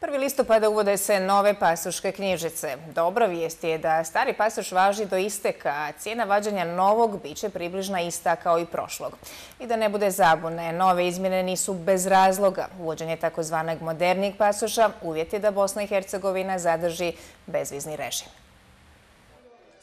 Prvi listopada uvode se nove pasoške knjižice. Dobra vijest je da stari pasoš važi do isteka, a cijena vađanja novog biće približna ista kao i prošlog. I da ne bude zabune, nove izmjene nisu bez razloga. Uvođenje takozvanog modernih pasoša uvjet je da Bosna i Hercegovina zadrži bezvizni režim.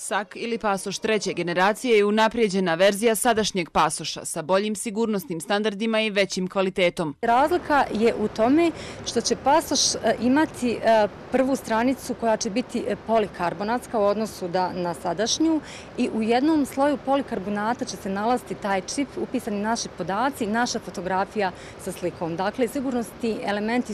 SAK ili pasoš treće generacije je unaprijeđena verzija sadašnjeg pasoša sa boljim sigurnosnim standardima i većim kvalitetom. Razlika je u tome što će pasoš e, imati e, prvu stranicu koja će biti e, polikarbonatska u odnosu na sadašnju i u jednom sloju polikarbonata će se nalaziti taj čip, upisani naši podaci, naša fotografija sa slikom. Dakle, sigurnosti elementi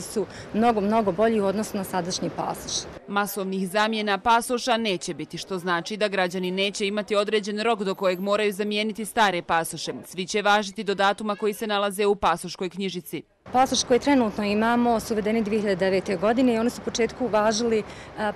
su mnogo, mnogo bolji u odnosu na sadašnji pasoš. Masovnih zamjena pasoša neće biti, što znači da građani neće imati određen rok do kojeg moraju zamijeniti stare pasoše. Svi će važiti do datuma koji se nalaze u pasoškoj knjižici. Pasoš koji trenutno imamo su uvedeni 2009. godine i oni su u početku važili e,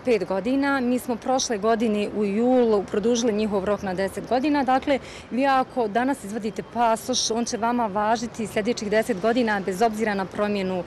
5 godina. Mi smo prošle godine u julu produžili njihov rok na deset godina. Dakle, vi ako danas izvadite pasoš, on će vama važiti sljedećih deset godina bez obzira na promjenu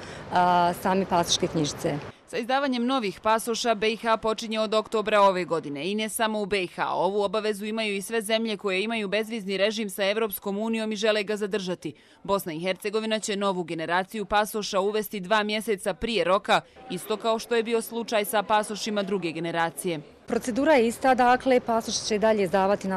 sami pasoške knjižice. Sa izdavanjem novih pasoša BiH počinje od oktobra ove godine i ne samo u BiH. Ovu obavezu imaju i sve zemlje koje imaju bezvizni režim sa Evropskom unijom i žele ga zadržati. Bosna i Hercegovina će novu generaciju pasoša uvesti dva mjeseca prije roka, isto kao što je bio slučaj sa pasošima druge generacije. Procedura je ista, dakle, pasoš će dalje izdavati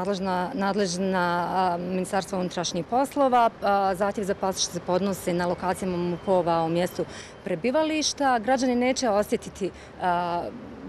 nadležna ministarstva unutrašnjih poslova. Zahtjev za pasoš se podnose na lokacijama MUP-ova u mjestu prebivališta. Građani neće osjetiti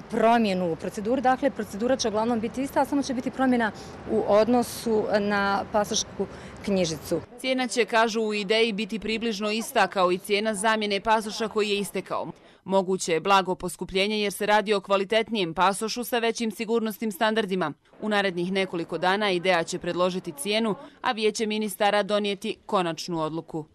promjenu u proceduri. Dakle, procedura će uglavnom biti ista, a samo će biti promjena u odnosu na pasošku knjižicu. Cijena će, kažu u ideji, biti približno ista kao i cijena zamjene pasoša koji je istekao. Moguće je blago poskupljenje jer se radi o kvalitetnijem pasošu sa većim sigurnosnim standardima. U narednih nekoliko dana ideja će predložiti cijenu, a vijeće ministara donijeti konačnu odluku.